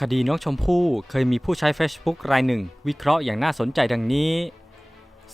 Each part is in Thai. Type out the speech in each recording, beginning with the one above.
คดีน้องชมพู่เคยมีผู้ใช้ Facebook รายหนึ่ง วิเคราะห์อย่างน่าสนใจดังนี้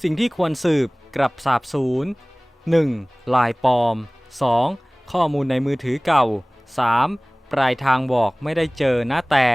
สิ่งที่ควรสืบกลับสาบสูญ 1. ลายปลอม 2. ข้อมูลในมือถือเก่า 3. ปลายทางบอกไม่ได้เจอนะแต่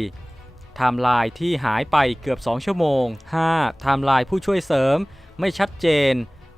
4. ไทม์ไลน์ที่หายไปเกือบ 2 ชั่วโมง 5. ไทม์ไลน์ผู้ช่วยเสริม ไม่ชัดเจน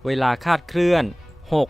เวลาคาดเคลื่อน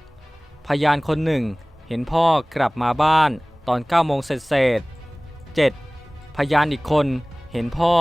6. พยานคนหนึ่ง เห็นพ่อกลับมาบ้านตอน9โมงเศษๆ 7. พยานอีกคนเห็นพ่อ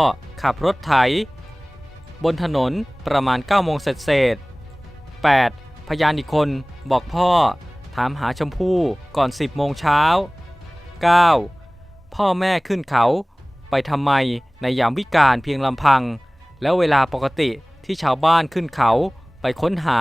ขับรถไถ บนถนนประมาณ9โมงเศษๆ 8. พยานอีกคนบอกพ่อถามหาชมพู่ก่อน 10 โมงเช้า 9. พ่อแม่ขึ้นเขาไปทำไมในยามวิกาลเพียงลำพัง แล้วเวลาปกติที่ชาวบ้านขึ้นเขาไปค้นหา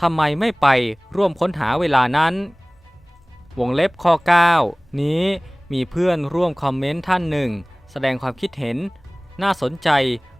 ทำไมไม่ไปร่วมค้นหาเวลานั้น วงเล็บข้อ 9 นี้ มีเพื่อนร่วมคอมเมนต์ท่านหนึ่ง แสดงความคิดเห็น น่าสนใจ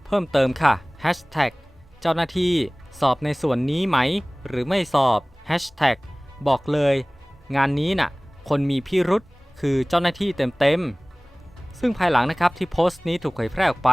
เพิ่มเติมค่ะ Hashtag เจ้าหน้าที่สอบในส่วนนี้ไหม หรือไม่สอบ Hashtag บอกเลย งานนี้น่ะ คนมีพิรุษคือเจ้าหน้าที่เต็มๆ ซึ่งภายหลังนะครับที่โพสต์นี้ถูกเผยแพร่ออกไป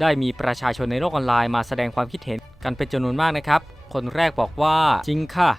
ได้มีประชาชนในโลกออนไลน์มาแสดงความคิดเห็นกันเป็นจำนวนมากนะครับ คนแรกบอกว่าจริงค่ะ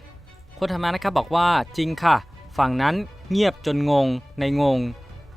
คนธรรมานะครับบอกว่าจริงค่ะ ฝั่งนั้นเงียบจนงงในงง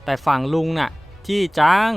แต่ฝั่งลุงน่ะจี้จัง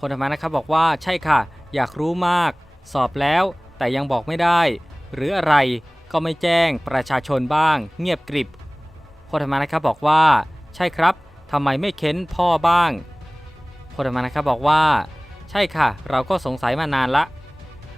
คนธรรมานะครับบอกว่าใช่ค่ะ อยากรู้มาก สอบแล้วแต่ยังบอกไม่ได้ หรืออะไรก็ไม่แจ้งประชาชนบ้าง เงียบกริบ คนธรรมานะครับบอกว่า ใช่ครับทำไมไม่เค้นพ่อบ้าง คนธรรมานะครับบอกว่า ใช่ค่ะ เราก็สงสัยมานานละ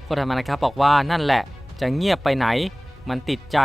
คนธรรมนะครับบอกว่านั่นแหละจะเงียบไปไหน มันติดใจ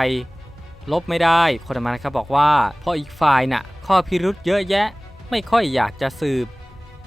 ลบไม่ได้คนมานะครับบอกว่าเพราะอีกฝ่ายน่ะ ข้อพิรุษเยอะแยะ ไม่ค่อยอยากจะสืบ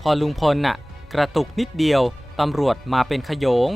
พอลุงพลน่ะ กระตุกนิดเดียวตำรวจมาเป็นขยง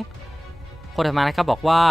คนมานะครับบอกว่า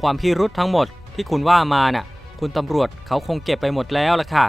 ความพิรุษทั้งหมดที่คุณว่ามาน่ะ คุณตำรวจเขาคงเก็บไปหมดแล้วล่ะค่ะ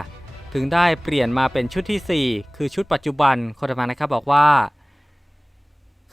ถึงได้เปลี่ยนมาเป็นชุดที่ 4 คือชุดปัจจุบันคนมานะครับบอกว่า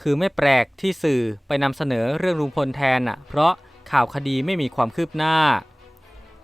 คือไม่แปลกที่สื่อไปนำเสนอเรื่องลุงพลแทนน่ะ เพราะข่าวคดีไม่มีความคืบหน้า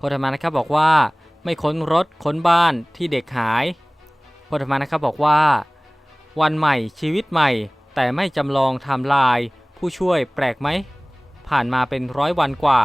พลธรรมานะครับบอกว่าไม่ค้นรถค้นบ้านที่เด็กหายพลธรรมานะครับบอกว่า วันใหม่ชีวิตใหม่ แต่ไม่จำลองไทม์ไลน์ผู้ช่วยแปลกไหม ผ่านมาเป็นร้อยวันกว่า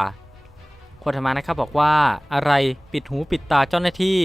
พลธรรมานะครับบอกว่าอะไรปิดหูปิดตาเจ้าหน้าที่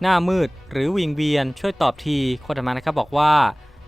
หน้ามืดหรือวิงเวียนช่วยตอบทีคนธรรมานะครับบอกว่า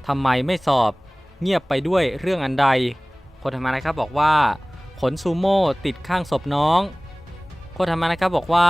ทำไมไม่สอบ เงียบไปด้วยเรื่องอันใดคนธรรมานะครับบอกว่าขนซูโม่ติดข้างศพน้อง คนธรรมานะครับบอกว่า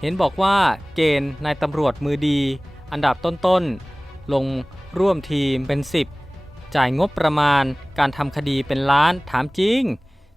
เห็นบอกว่าเกณฑ์นายตำรวจมือดี อันดับต้นๆ ลงร่วมทีมเป็น 10 จ่ายงบประมาณ การทำคดีเป็นล้านถามจริง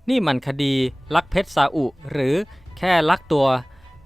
นี่มันคดีลักเพชรซาอุ หรือแค่ลักตัว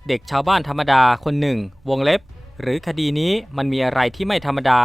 เด็กชาวบ้านธรรมดาคนหนึ่ง วงเล็บ หรือคดีนี้มันมีอะไรที่ไม่ธรรมดา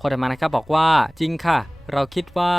คนธรรมนะครับบอกว่าจริงค่ะ เราคิดว่า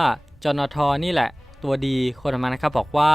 จนทนี่แหละ ตัวดีคนธรรมนะครับบอกว่า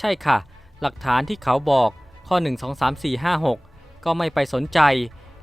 ใช่ค่ะ หลักฐานที่เขาบอกข้อ 1 2 3 4 5 6 ก็ไม่ไปสนใจ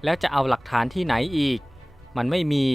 แล้วจะเอาหลักฐานที่ไหนอีก มันไม่มี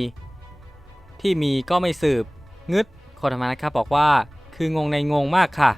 ที่มีก็ไม่สืบ งึดคนธรรมานะครับบอกว่า คืองงในงงมากค่ะ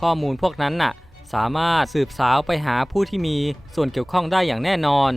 ข้อมูลพวกนั้นน่ะ สามารถสืบสาวไปหาผู้ที่มีส่วนเกี่ยวข้องได้อย่างแน่นอน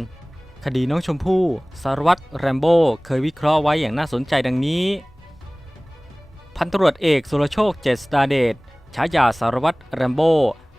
คดีน้องชมพู่สารวัตรแรมโบ้เคยวิเคราะห์ไว้อย่างน่าสนใจดังนี้ พันตรวจเอกสุรโชคเจษดาเดชฉายาสารวัตรแรมโบ้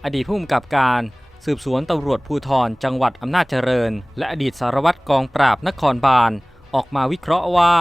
อดีตผู้กำกับการสืบสวนตำรวจภูธรจังหวัดอำนาจเจริญ และอดีตสารวัตรกองปราบนครบาล ออกมาวิเคราะห์ว่า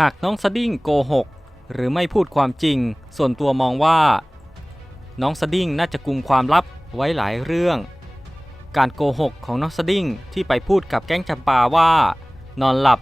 หากน้องสดิ้งโกหก หรือไม่พูดความจริง ส่วนตัวมองว่า น้องสดิ้งน่าจะกุมความลับไว้หลายเรื่อง การโกหกของน้องสดิ้งที่ไปพูดกับแก๊งจำปาว่า นอนหลับ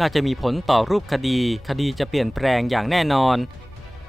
น่าจะมีผลต่อรูปคดี คดีจะเปลี่ยนแปลงอย่างแน่นอน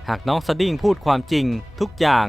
หากน้องสดิ้งพูดความจริงทุกอย่าง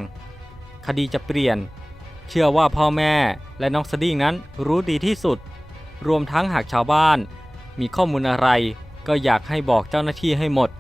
คดีจะเปลี่ยน เชื่อว่าพ่อแม่และน้องสดิ้งนั้นรู้ดีที่สุด รวมทั้งหากชาวบ้าน มีข้อมูลอะไร ก็อยากให้บอกเจ้าหน้าที่ให้หมด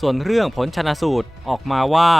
ส่วนเรื่องผลชนะสูตรออกมาว่า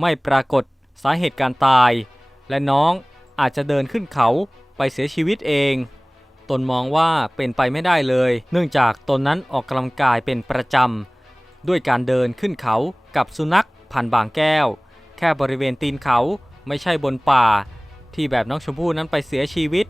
ไม่ปรากฏสาเหตุการตาย และน้องอาจจะเดินขึ้นเขาไปเสียชีวิตเอง ตนมองว่าเป็นไปไม่ได้เลย เนื่องจากตนนั้นออกกำลังกายเป็นประจำด้วยการเดินขึ้นเขากับสุนัขผ่านบางแก้ว แค่บริเวณตีนเขาไม่ใช่บนป่า ที่แบบน้องชมพู่นั้นไปเสียชีวิต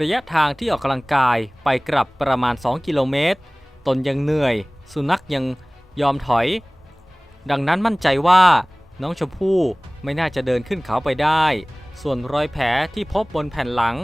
ระยะทางที่ออกกำลังกายไปกลับประมาณ 2 กิโลเมตร ตนยังเหนื่อย สุนัขยังยอมถอย ดังนั้นมั่นใจว่าน้องชมพู่ไม่น่าจะเดินขึ้นเขาไปได้ ส่วนรอยแผลที่พบบนแผ่นหลัง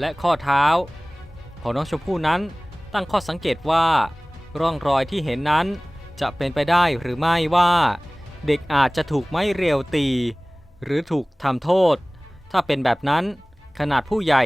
และข้อเท้า ของน้องชมพู่นั้นตั้งข้อสังเกตว่า ร่องรอยที่เห็นนั้นจะเป็นไปได้หรือไม่ว่า เด็กอาจจะถูกไม้เรียวตี หรือถูกทำโทษ ถ้าเป็นแบบนั้นขนาดผู้ใหญ่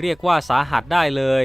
เรียกว่าสาหัสได้เลย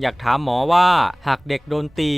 อยากถามหมอว่าหากเด็กโดนตี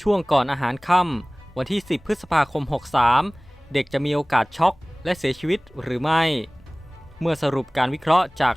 ช่วงก่อนอาหารค่ำวันที่ 10 พฤษภาคม 63 เด็กจะมีโอกาสช็อกและเสียชีวิตหรือไม่ เมื่อสรุปการวิเคราะห์จาก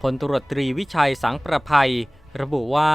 พลตรวจตรีวิชัยสังประภัย ระบุว่า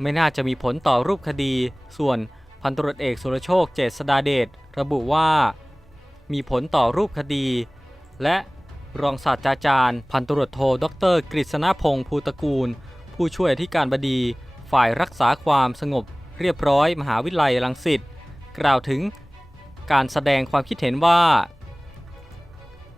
ไม่น่าจะมีผลต่อรูปคดี ส่วน พันตรวจเอกสุรโชคเจษดาเดชระบุว่า มีผลต่อรูปคดี และรองศาสตราจารย์ พันตรวจโทดรกฤษณพงศ์ภูตระกูล ผู้ช่วยอธิการบดี ฝ่ายรักษาความสงบเรียบร้อยมหาวิทยาลัยรังสิตกล่าวถึงการแสดงความคิดเห็นว่า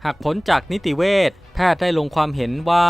หากผลจากนิติเวชแพทย์ได้ลงความเห็นว่า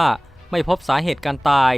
ไม่พบสาเหตุการตาย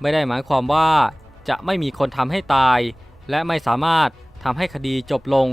ไม่ได้หมายความว่าจะไม่มีคนทำให้ตาย และไม่สามารถทำให้คดีจบลง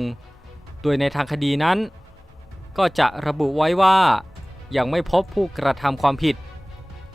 โดยในทางคดีนั้น ก็จะระบุไว้ว่ายังไม่พบผู้กระทำความผิด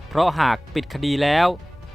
เพราะหากปิดคดีแล้ว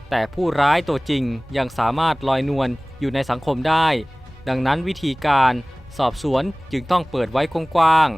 แต่ผู้ร้ายตัวจริงยังสามารถลอยนวลอยู่ในสังคมได้ ดังนั้นวิธีการสอบสวนจึงต้องเปิดไว้กว้าง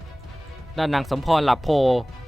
ๆ ด้านนางสมพรหลับโพ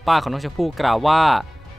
ป้าของน้องชมพู่กล่าวว่า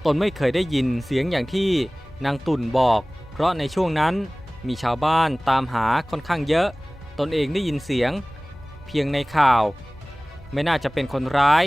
ตนไม่เคยได้ยินเสียงอย่างที่นางตุ่นบอก เพราะในช่วงนั้น มีชาวบ้านตามหาค่อนข้างเยอะ ตนเองได้ยินเสียง เพียงในข่าว ไม่น่าจะเป็นคนร้าย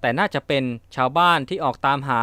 แต่น่าจะเป็นชาวบ้านที่ออกตามหา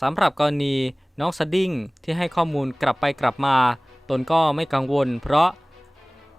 สำหรับกรณีน้องสดิ้งที่ให้ข้อมูลกลับไปกลับมา ตนก็ไม่กังวล เพราะ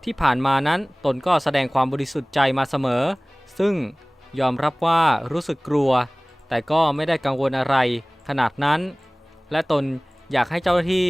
ที่ผ่านมานั้นตนก็แสดงความบริสุทธิ์ใจมาเสมอ ซึ่งยอมรับว่ารู้สึกกลัว แต่ก็ไม่ได้กังวลอะไรขนาดนั้น และตนอยากให้เจ้าหน้าที่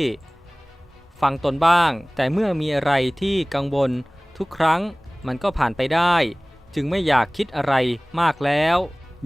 ฟังตนบ้าง แต่เมื่อมีอะไรที่กังวลทุกครั้งมันก็ผ่านไปได้ จึงไม่อยากคิดอะไรมากแล้ว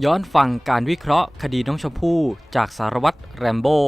ย้อนฟังการวิเคราะห์คดีน้องชมพู่จากสารวัตรแรมโบ้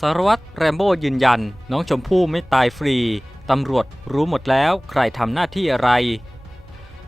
สารวัตรแรมโบ้ยืนยัน น้องชมพู่ไม่ตายฟรีตำรวจรู้หมดแล้วใครทำหน้าที่อะไร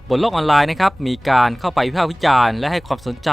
บนโลกออนไลน์นะครับมีการเข้าไปวิพากษ์วิจารณ์และให้ความสนใจ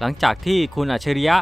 หลังจากที่คุณอัจฉริยะ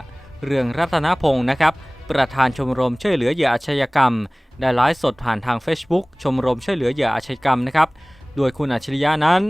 เรืองรัตนพงศ์นะครับ ประธานชมรมช่วยเหลือเหยื่ออาชญากรรม ได้ไลฟ์สดผ่านทาง Facebook ชมรมช่วยเหลือเหยื่ออาชญากรรมนะครับโดยคุณอัจฉริยะนั้น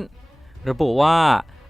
ระบุว่า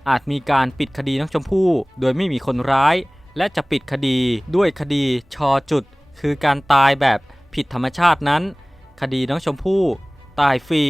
อาจมีการปิดคดีน้องชมพู่ โดยไม่มีคนร้าย และจะปิดคดีด้วยคดีชอจุด คือการตายแบบผิดธรรมชาตินั้น คดีน้องชมพู่ ตายฟรี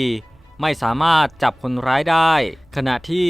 ไม่สามารถจับคนร้ายได้ ขณะที่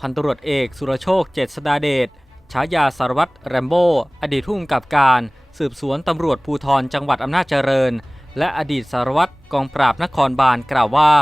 พันตรวจเอกสุรโชคเจษดาเดชฉายาสารวัตรแรมโบ้อดีตผู้กำกับการ สืบสวนตำรวจภูธรจังหวัดอำนาจเจริญ และอดีตสารวัตรกองปราบนครบาลกล่าวว่า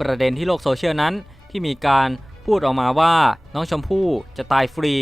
ประเด็นที่โลกโซเชียลนั้นที่มีการพูดออกมาว่าน้องชมพู่จะตายฟรี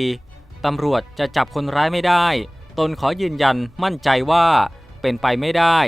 ตำรวจจะจับคนร้ายไม่ได้ ตนขอยืนยันมั่นใจว่าเป็นไปไม่ได้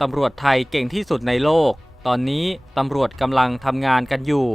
ตำรวจไทยเก่งที่สุดในโลก ตอนนี้ตำรวจกำลังทำงานกันอยู่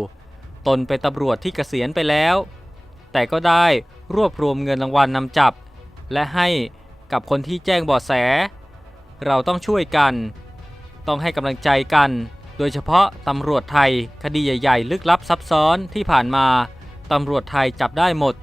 ตนเป็นตำรวจที่เกษียณไปแล้ว แต่ก็ได้รวบรวมเงินรางวัลนนำจับ และให้ กับคนที่แจ้งเบาะแส เราต้องช่วยกัน ต้องให้กำลังใจกัน โดยเฉพาะตำรวจไทยคดีใหญ่ๆ ลึกลับซับซ้อนที่ผ่านมาตำรวจไทยจับได้หมด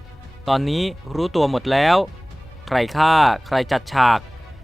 ตอนนี้รู้ตัวหมดแล้ว ใครฆ่าใครจัดฉาก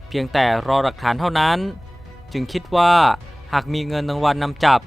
เพียงแต่รอหลักฐานเท่านั้น จึงคิดว่าหากมีเงินรางวัลนำจับ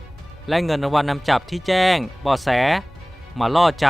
และเงินรางวัลนำจับที่แจ้งเบาะแส มาล่อใจ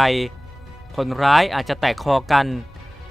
คนร้ายอาจจะแตกคอกัน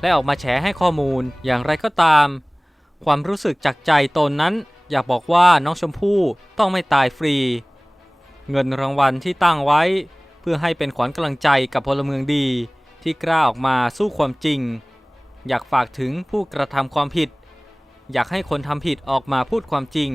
และออกมาแฉให้ข้อมูลอย่างไรก็ตาม ความรู้สึกจากใจตนนั้น อยากบอกว่าน้องชมพู่ต้องไม่ตายฟรี เงินรางวัลที่ตั้งไว้ เพื่อให้เป็นขวัญกำลังใจกับพลเมืองดี ที่กล้าออกมาสู้ความจริง อยากฝากถึงผู้กระทำความผิด อยากให้คนทำผิดออกมาพูดความจริง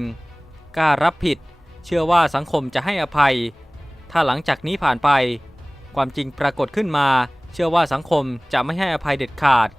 กล้ารับผิด เชื่อว่าสังคมจะให้อภัย ถ้าหลังจากนี้ผ่านไป ความจริงปรากฏขึ้นมา เชื่อว่าสังคมจะไม่ให้อภัยเด็ดขาด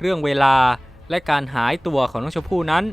เรื่องเวลาและการหายตัวของน้องชมพู่นั้น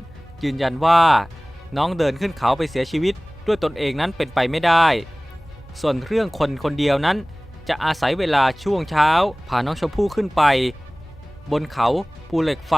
ยืนยันว่าน้องเดินขึ้นเขาไปเสียชีวิตด้วยตนเองนั้นเป็นไปไม่ได้ ส่วนเรื่องคนคนเดียวนั้น จะอาศัยเวลาช่วงเช้าพาน้องชมพู่ขึ้นไป บนเขาภูเหล็กไฟ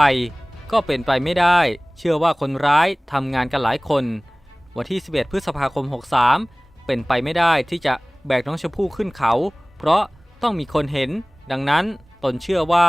ก็เป็นไปไม่ได้ เชื่อว่าคนร้ายทำงานกันหลายคน วันที่ 11 พฤษภาคม 63 เป็นไปไม่ได้ที่จะแบกน้องชมพู่ขึ้นเขา เพราะ ต้องมีคนเห็น ดังนั้นตนเชื่อว่า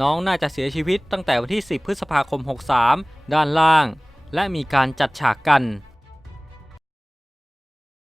น้องน่าจะเสียชีวิตตั้งแต่วันที่ 10 พฤษภาคม 63 ด้านล่าง และมีการจัดฉากกัน